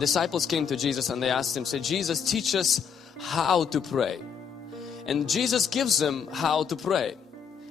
Disciples came to Jesus and they asked him, said, Jesus, teach us how to pray. And Jesus gives them how to pray.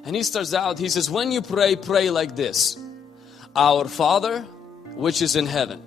And he starts out, he says, when you pray, pray like this. Our Father, which is in heaven.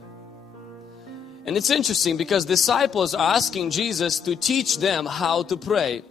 And it's interesting because disciples are asking Jesus to teach them how to pray.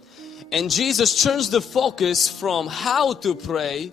And Jesus turns the focus from how to pray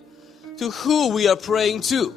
to who we are praying to.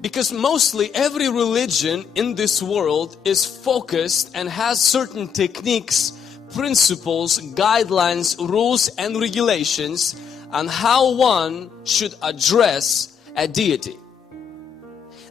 Because mostly every religion in this world is focused and has certain techniques, principles, guidelines, rules, and regulations on how one should address a deity.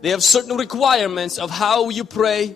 They have certain requirements of how you pray,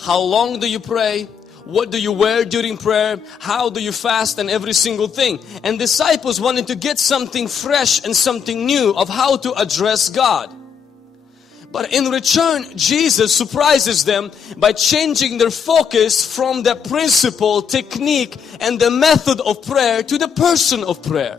how long do you pray, what do you wear during prayer, how do you fast, and every single thing. And disciples wanted to get something fresh and something new of how to address God. But in return, Jesus surprises them by changing their focus from the principle, technique, and the method of prayer to the person of prayer.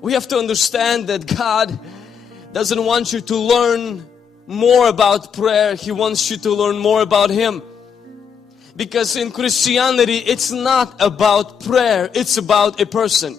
We have to understand that God doesn't want you to learn more about prayer, He wants you to learn more about Him. Because in Christianity, it's not about prayer, it's about a person.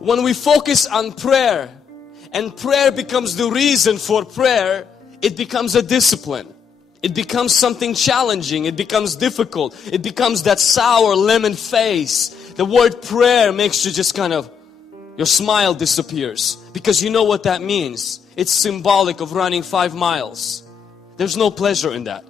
When we focus on prayer, and prayer becomes the reason for prayer, it becomes a discipline. It becomes something challenging. It becomes difficult. It becomes that sour lemon face. The word prayer makes you just kind of, your smile disappears because you know what that means. It's symbolic of running five miles. There's no pleasure in that.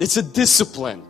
It's a discipline.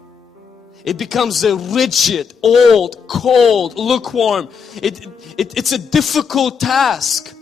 It becomes a rigid, old, cold, lukewarm. It, it, it's a difficult task.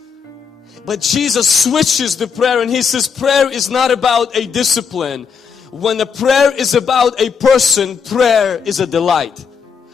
But Jesus switches the prayer and he says prayer is not about a discipline. When a prayer is about a person, prayer is a delight.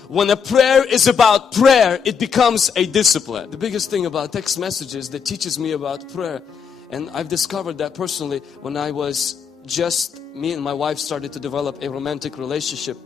When a prayer is about prayer, it becomes a discipline. The biggest thing about text messages that teaches me about prayer, and I've discovered that personally when I was just me and my wife started to develop a romantic relationship.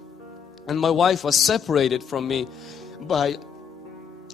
And my wife was separated from me by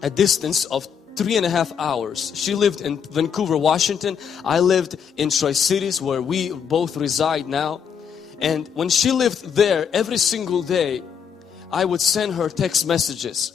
a distance of three and a half hours. She lived in Vancouver, Washington. I lived in Tri Cities where we both reside now. And when she lived there, every single day, I would send her text messages.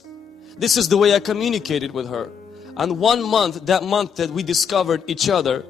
This is the way I communicated with her. And one month, that month that we discovered each other,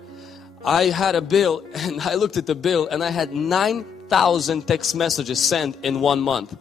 I had a bill and I looked at the bill and I had 9,000 text messages sent in one month.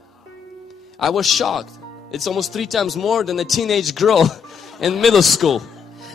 I was shocked. It's almost three times more than a teenage girl in middle school.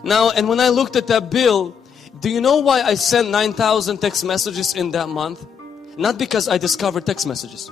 Now, and when I looked at that bill, do you know why I sent 9,000 text messages in that month? Not because I discovered text messages.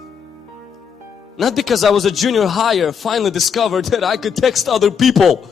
Not because I was a junior higher, finally discovered that I could text other people.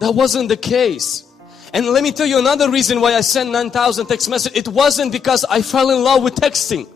That wasn't the case. And let me tell you another reason why I sent 9,000 text messages. It wasn't because I fell in love with texting.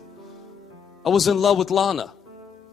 I was in love with Lana.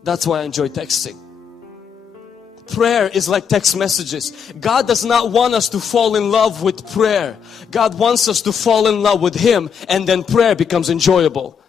That's why I enjoy texting. Prayer is like text messages. God does not want us to fall in love with prayer. God wants us to fall in love with Him and then prayer becomes enjoyable.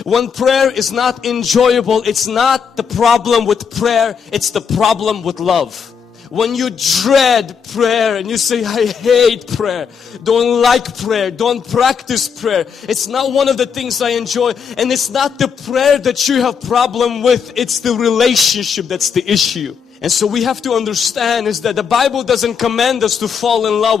When prayer is not enjoyable, it's not the problem with prayer, it's the problem with love. When you dread prayer and you say, I hate prayer, don't like prayer, don't practice prayer, it's not one of the things I enjoy. And it's not the prayer that you have problem with, it's the relationship that's the issue. And so we have to understand is that the Bible doesn't command us to fall in love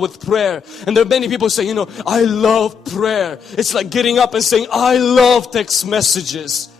with prayer. And there are many people say, you know, I love prayer. It's like getting up and saying, I love text messages.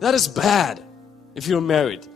That is bad if you're married.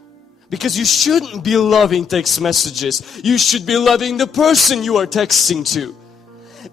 Because you shouldn't be loving text messages. You should be loving the person you are texting to.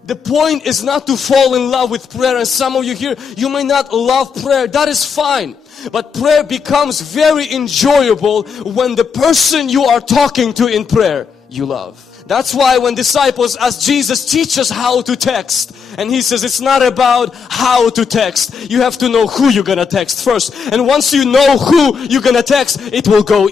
The point is not to fall in love with prayer. And some of you here, you may not love prayer. That is fine. But prayer becomes very enjoyable when the person you are talking to in prayer you love. That's why when disciples ask Jesus, teach us how to text. And he says, it's not about how to text. You have to know who you're gonna text first. And once you know who you're gonna text, it will go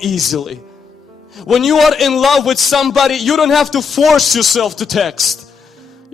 easily. When you are in love with somebody, you don't have to force yourself to text.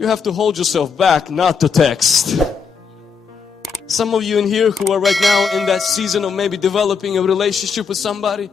You have to hold yourself back not to text. Some of you in here who are right now in that season of maybe developing a relationship with somebody,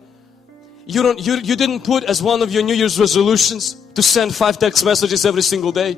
you don't you, you didn't put as one of your New Year's resolutions to send five text messages every single day.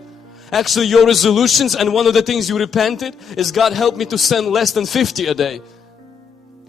Actually, your resolutions and one of the things you repented is God help me to send less than 50 a day.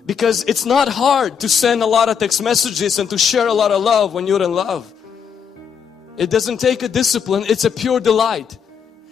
Because it's not hard to send a lot of text messages and to share a lot of love when you're in love. It doesn't take a discipline, it's a pure delight.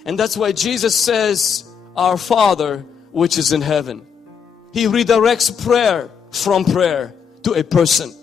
And that's why Jesus says, Our Father which is in heaven. He redirects prayer from prayer to a person.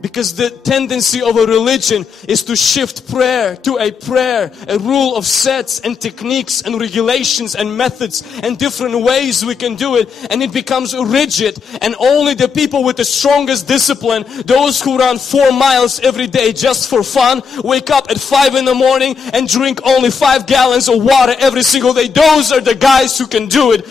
Because the tendency of a religion is to shift prayer to a prayer, a rule of sets and techniques and regulations and methods and different ways we can do it. And it becomes rigid. And only the people with the strongest discipline, those who run four miles every day just for fun, wake up at five in the morning and drink only five gallons of water every single day. Those are the guys who can do it.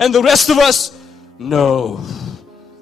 And the rest of us, no,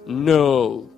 no.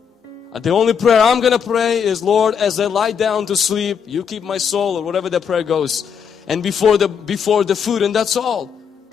The only prayer I'm going to pray is, Lord, as I lie down to sleep, you keep my soul or whatever the prayer goes. And before the, before the food and that's all.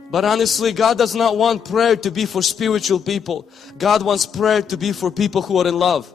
But honestly, God does not want prayer to be for spiritual people. God wants prayer to be for people who are in love.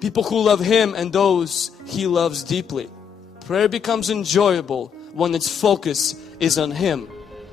People who love Him and those He loves deeply. Prayer becomes enjoyable when its focus is on Him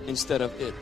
instead of it.